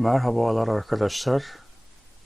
Merhabalar arkadaşlar.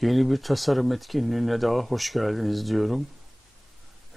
Yeni bir tasarım etkinliğine daha hoş geldiniz diyorum.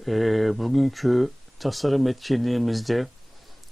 Ee, bugünkü tasarım etkinliğimizde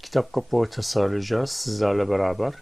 kitap kapağı tasarlayacağız sizlerle beraber.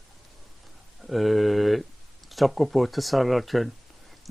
Ee, kitap kapağı tasarlarken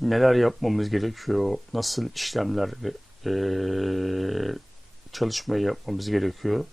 neler yapmamız gerekiyor, nasıl işlemler e, çalışmayı yapmamız gerekiyor.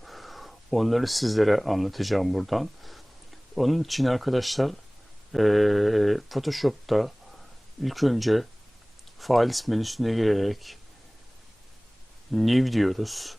Onları sizlere anlatacağım buradan. Onun için arkadaşlar e, Photoshop'ta ilk önce Files menüsüne girerek New diyoruz.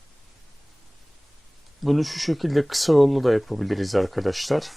Bunu şu şekilde kısa yollu da yapabiliriz arkadaşlar.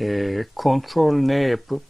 E, Ctrl N yapıp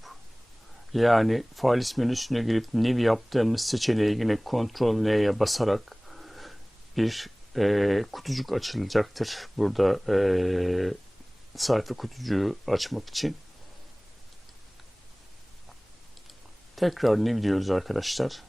yani Files menüsüne girip New yaptığımız seçeneği yine Ctrl N'ye basarak bir e, kutucuk açılacaktır. Burada e, sayfa kutucuğu açmak için. Tekrar new diyoruz arkadaşlar.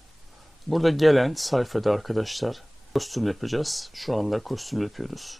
Burada gelen sayfada arkadaşlar kostüm yapacağız. Şu anda kostüm yapıyoruz.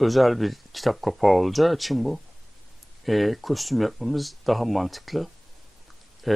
Özel bir kitap kapağı olacağı için bu e, kostüm yapmamız daha mantıklı. E,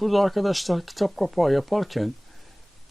burada arkadaşlar kitap kapağı yaparken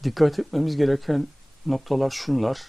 dikkat etmemiz gereken noktalar şunlar.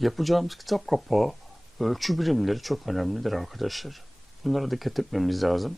Yapacağımız kitap kapağı ölçü birimleri çok önemlidir arkadaşlar. Bunlara dikkat etmemiz lazım.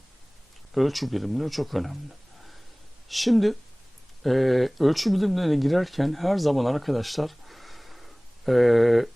Ölçü birimleri çok önemli. Şimdi e, ölçü birimlerine girerken her zaman arkadaşlar e,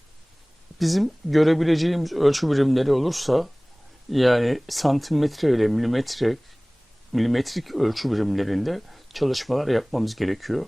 bizim görebileceğimiz ölçü birimleri olursa yani santimetre ile milimetre milimetrik ölçü birimlerinde çalışmalar yapmamız gerekiyor.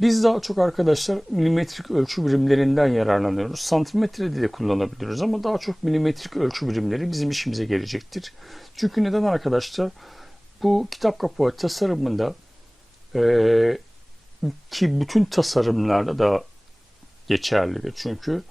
Biz daha çok arkadaşlar milimetrik ölçü birimlerinden yararlanıyoruz. Santimetrede de kullanabiliyoruz ama daha çok milimetrik ölçü birimleri bizim işimize gelecektir. Çünkü neden arkadaşlar? Bu kitap kapağı tasarımında e, ki bütün tasarımlarda da geçerlidir. Çünkü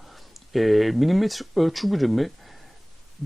e, milimetre ölçü birimi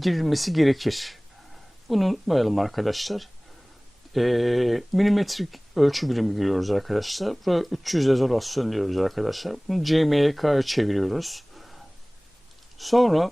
girilmesi gerekir. Bunu unutmayalım arkadaşlar. E, milimetrik ölçü birimi giriyoruz arkadaşlar. Buraya 300 rezolasyon diyoruz arkadaşlar. Bunu CMYK'ya çeviriyoruz. Sonra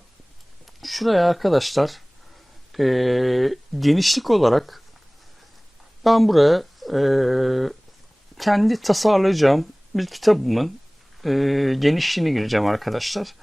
şuraya arkadaşlar e, genişlik olarak ben buraya e, kendi tasarlayacağım bir kitabımın e, genişliğini gireceğim arkadaşlar.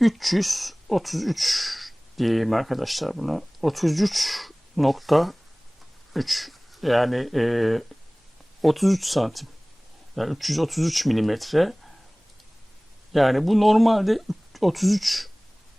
333 diyeyim arkadaşlar buna. 33.3 yani e, 33 santim. Yani 333 milimetre. Yani bu normalde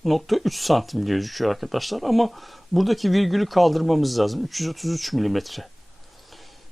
33.3 santim gözüküyor arkadaşlar. Ama buradaki virgülü kaldırmamız lazım. 333 milimetre.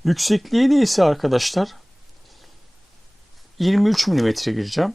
Yüksekliği de ise arkadaşlar 23 milimetre gireceğim.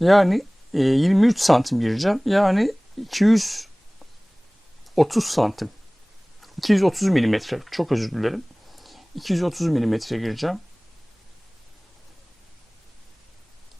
Yani 23 santim gireceğim. Yani 230 santim. 230 milimetre. Çok özür dilerim. 230 milimetre gireceğim.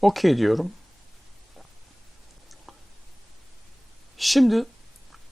Okey diyorum. Şimdi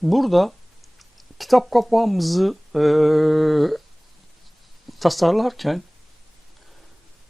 burada kitap kapağımızı e, tasarlarken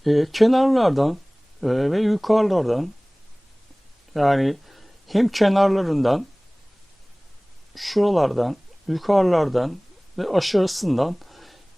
e, kenarlardan e, ve yukarılardan yani hem kenarlarından şuralardan yukarılardan ve aşağısından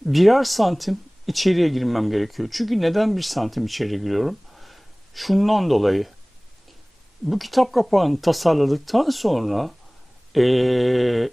birer santim içeriye girmem gerekiyor. Çünkü neden bir santim içeri giriyorum? Şundan dolayı bu kitap kapağını tasarladıktan sonra ee,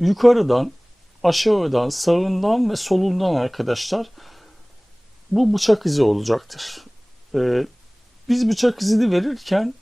yukarıdan, aşağıdan, sağından ve solundan arkadaşlar bu bıçak izi olacaktır. Ee, biz bıçak izini verirken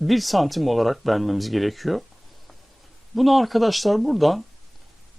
bir santim olarak vermemiz gerekiyor. Bunu arkadaşlar buradan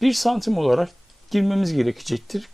bir santim olarak girmemiz gerekecektir.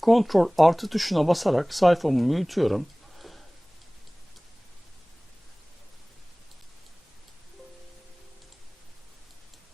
Kontrol artı tuşuna basarak sayfamı büyütüyorum.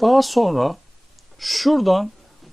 Daha sonra şuradan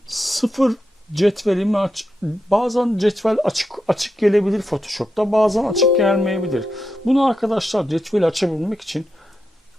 sıfır cetvelimi aç. Bazen cetvel açık açık gelebilir Photoshop'ta, bazen açık gelmeyebilir. Bunu arkadaşlar cetveli açabilmek için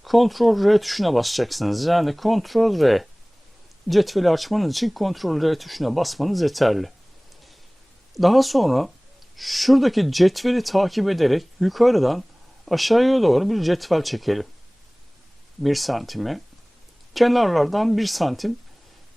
Ctrl R tuşuna basacaksınız. Yani Ctrl R cetveli açmanız için Ctrl R tuşuna basmanız yeterli. Daha sonra şuradaki cetveli takip ederek yukarıdan aşağıya doğru bir cetvel çekelim. 1 santime. Kenarlardan 1 santim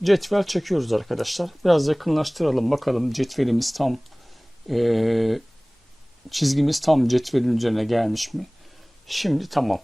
cetvel çekiyoruz arkadaşlar. Biraz yakınlaştıralım bakalım cetvelimiz tam e, çizgimiz tam cetvelin üzerine gelmiş mi? Şimdi tamam.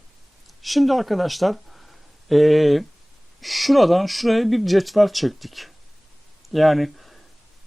Şimdi arkadaşlar e, şuradan şuraya bir cetvel çektik. Yani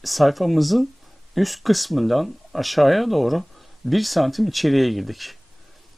sayfamızın üst kısmından aşağıya doğru 1 santim içeriye girdik.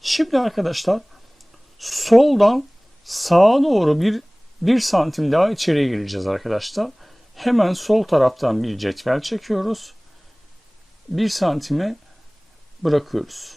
Şimdi arkadaşlar soldan sağa doğru bir 1 santim daha içeriye gireceğiz arkadaşlar. Hemen sol taraftan bir cetvel çekiyoruz. 1 santime bırakıyoruz.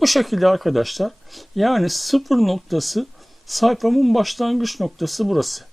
Bu şekilde arkadaşlar yani sıfır noktası sayfamın başlangıç noktası burası.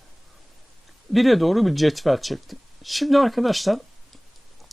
1'e doğru bir cetvel çektim. Şimdi arkadaşlar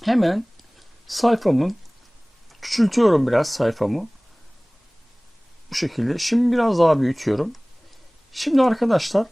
hemen sayfamın küçültüyorum biraz sayfamı. Bu şekilde. Şimdi biraz daha büyütüyorum. Şimdi arkadaşlar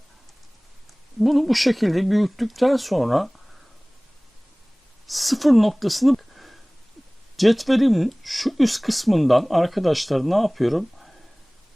bunu bu şekilde büyüttükten sonra sıfır noktasını cetvelimin şu üst kısmından arkadaşlar ne yapıyorum?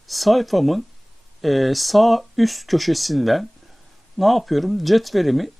Sayfamın e, sağ üst köşesinden ne yapıyorum? Cetvelimi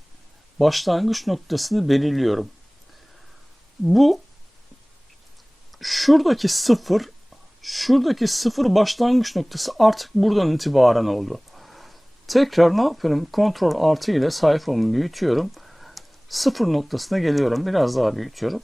başlangıç noktasını belirliyorum. Bu şuradaki sıfır şuradaki sıfır başlangıç noktası artık buradan itibaren oldu. Tekrar ne yapıyorum? Kontrol artı ile sayfamı büyütüyorum. Sıfır noktasına geliyorum. Biraz daha büyütüyorum.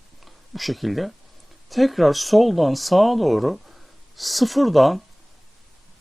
Bu şekilde. Tekrar soldan sağa doğru sıfırdan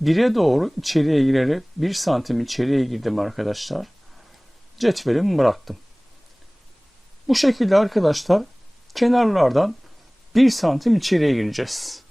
1'e doğru içeriye girerek 1 santim içeriye girdim arkadaşlar. Cetvelimi bıraktım. Bu şekilde arkadaşlar kenarlardan 1 santim içeriye gireceğiz.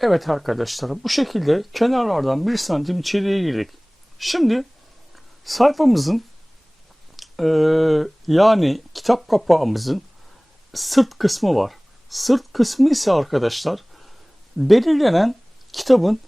Evet arkadaşlar bu şekilde kenarlardan 1 santim içeriye girdik. Şimdi sayfamızın e, yani kitap kapağımızın sırt kısmı var. Sırt kısmı ise arkadaşlar belirlenen kitabın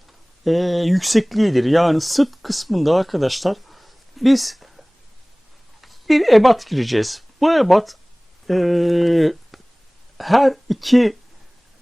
e, yüksekliğidir. Yani sırt kısmında arkadaşlar biz bir ebat gireceğiz. Bu ebat e, her iki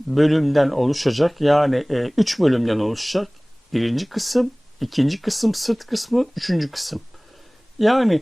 bölümden oluşacak. Yani 3 e, bölümden oluşacak. Birinci kısım, ikinci kısım, sırt kısmı, üçüncü kısım. Yani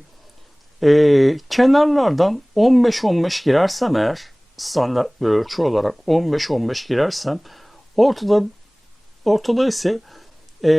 e, kenarlardan 15-15 girersem eğer standart bir ölçü olarak 15-15 girersem ortada ortada ise e,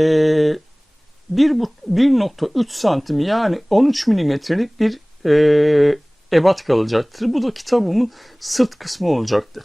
1.3 santim yani 13 milimetrelik bir e, ebat kalacaktır. Bu da kitabımın sırt kısmı olacaktır.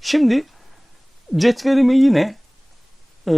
Şimdi Cetvelimi yine e,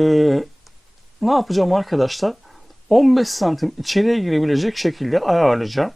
ne yapacağım arkadaşlar? 15 santim içeriye girebilecek şekilde ayarlayacağım.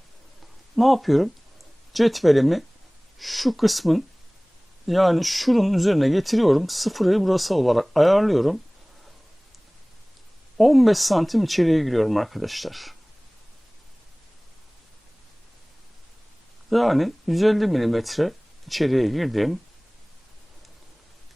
Ne yapıyorum? Cetvelimi şu kısmın yani şunun üzerine getiriyorum. Sıfırı burası olarak ayarlıyorum. 15 santim içeriye giriyorum arkadaşlar. Yani 150 milimetre içeriye girdim.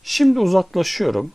Şimdi uzaklaşıyorum.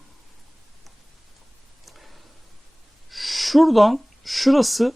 Şuradan şurası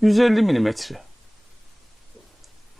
150 milimetre.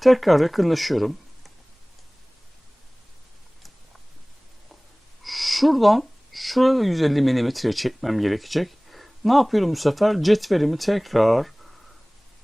Tekrar yakınlaşıyorum. Şuradan şuraya 150 milimetre çekmem gerekecek. Ne yapıyorum bu sefer? Cetvelimi tekrar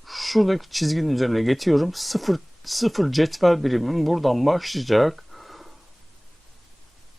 şuradaki çizginin üzerine getiriyorum. Sıfır, sıfır cetvel birimim buradan başlayacak.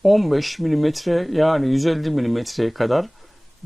15 mm yani 150 mm'ye kadar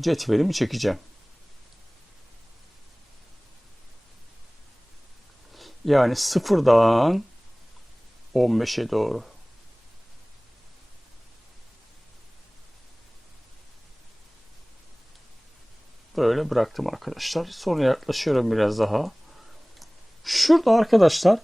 cetvelimi çekeceğim. Yani sıfırdan 15'e doğru. böyle bıraktım arkadaşlar. Sonra yaklaşıyorum biraz daha. Şurada arkadaşlar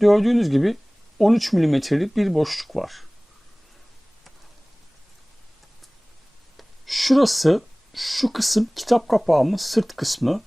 gördüğünüz gibi 13 milimetrelik bir boşluk var. Şurası şu kısım kitap kapağımın sırt kısmı.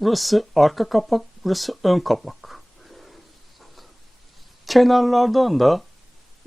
Burası arka kapak, burası ön kapak. Kenarlardan da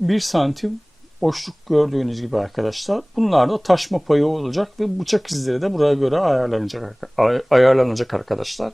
1 santim boşluk gördüğünüz gibi arkadaşlar. Bunlar da taşma payı olacak ve bıçak izleri de buraya göre ayarlanacak, ay- ayarlanacak arkadaşlar.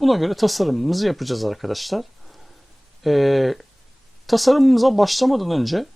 Buna göre tasarımımızı yapacağız arkadaşlar. Ee, tasarımımıza başlamadan önce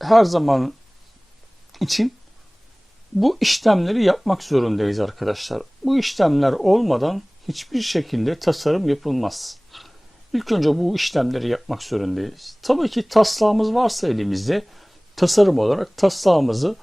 her zaman için bu işlemleri yapmak zorundayız arkadaşlar. Bu işlemler olmadan hiçbir şekilde tasarım yapılmaz. İlk önce bu işlemleri yapmak zorundayız. Tabii ki taslağımız varsa elimizde tasarım olarak taslağımızı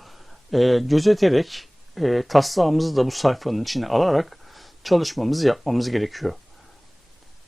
e, gözeterek e, taslağımızı da bu sayfanın içine alarak çalışmamızı yapmamız gerekiyor.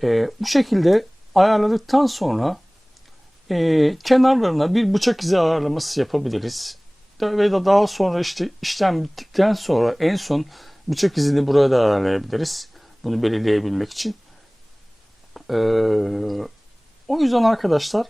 E, bu şekilde ayarladıktan sonra e, kenarlarına bir bıçak izi ayarlaması yapabiliriz. Da- Ve de daha sonra işte işlem bittikten sonra en son bıçak izini buraya da ayarlayabiliriz. Bunu belirleyebilmek için. Ee, o yüzden arkadaşlar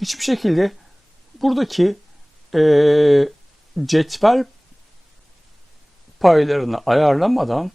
hiçbir şekilde buradaki e, cetvel paylarını ayarlamadan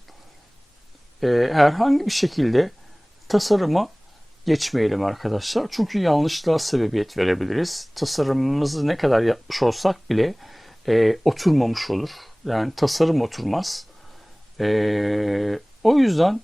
e, herhangi bir şekilde tasarıma geçmeyelim arkadaşlar. Çünkü yanlışlığa sebebiyet verebiliriz. Tasarımımızı ne kadar yapmış olsak bile e, oturmamış olur. Yani tasarım oturmaz. E, o yüzden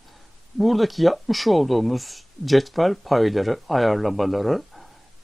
buradaki yapmış olduğumuz cetvel payları, ayarlamaları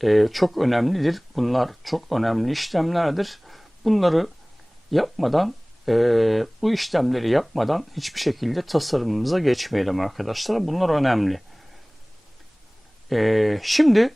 e, çok önemlidir. Bunlar çok önemli işlemlerdir. Bunları yapmadan, e, bu işlemleri yapmadan hiçbir şekilde tasarımımıza geçmeyelim arkadaşlar. Bunlar önemli. E, şimdi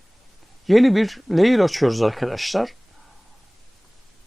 yeni bir layer açıyoruz arkadaşlar.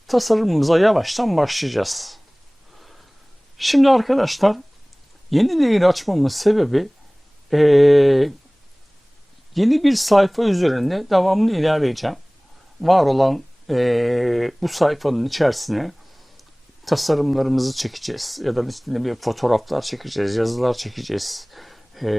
Tasarımımıza yavaştan başlayacağız. Şimdi arkadaşlar yeni layer açmamın sebebi e, yeni bir sayfa üzerinde devamlı ilerleyeceğim. Var olan e, bu sayfanın içerisine tasarımlarımızı çekeceğiz. Ya da işte bileyim fotoğraflar çekeceğiz, yazılar çekeceğiz. E,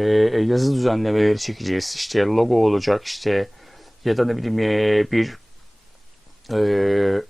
yazı düzenlemeleri çekeceğiz. İşte logo olacak işte ya da ne bileyim e, bir e,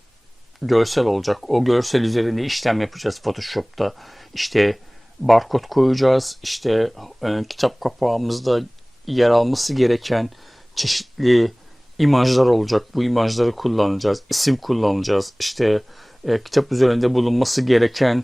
görsel olacak. O görsel üzerinde işlem yapacağız Photoshop'ta. İşte barkod koyacağız. İşte e, kitap kapağımızda yer alması gereken çeşitli imajlar olacak. Bu imajları kullanacağız. İsim kullanacağız. İşte e, kitap üzerinde bulunması gereken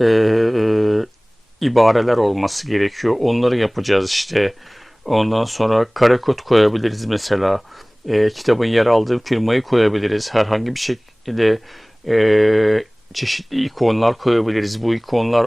e, e, ibareler olması gerekiyor. Onları yapacağız işte. Ondan sonra kare kod koyabiliriz mesela. E, kitabın yer aldığı firmayı koyabiliriz. Herhangi bir şekilde e, çeşitli ikonlar koyabiliriz. Bu ikonlar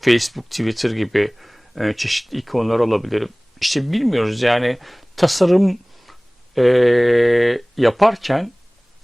Facebook, Twitter gibi e, çeşitli ikonlar olabilir. İşte bilmiyoruz yani tasarım e, yaparken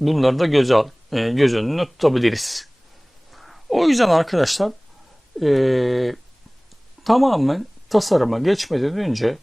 bunları da göz, al, e, göz önüne tutabiliriz. O yüzden arkadaşlar e, tamamen tasarıma geçmeden önce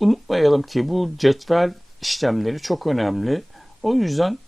unutmayalım ki bu cetvel işlemleri çok önemli. O yüzden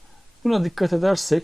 buna dikkat edersek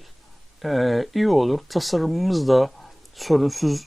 e, iyi olur. Tasarımımız da sorunsuz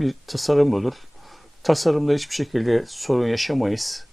bir tasarım olur. Tasarımda hiçbir şekilde sorun yaşamayız.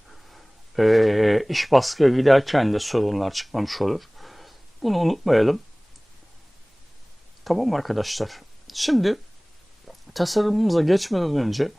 E, iş baskıya giderken de sorunlar çıkmamış olur. Bunu unutmayalım. Tamam arkadaşlar? Şimdi tasarımımıza geçmeden önce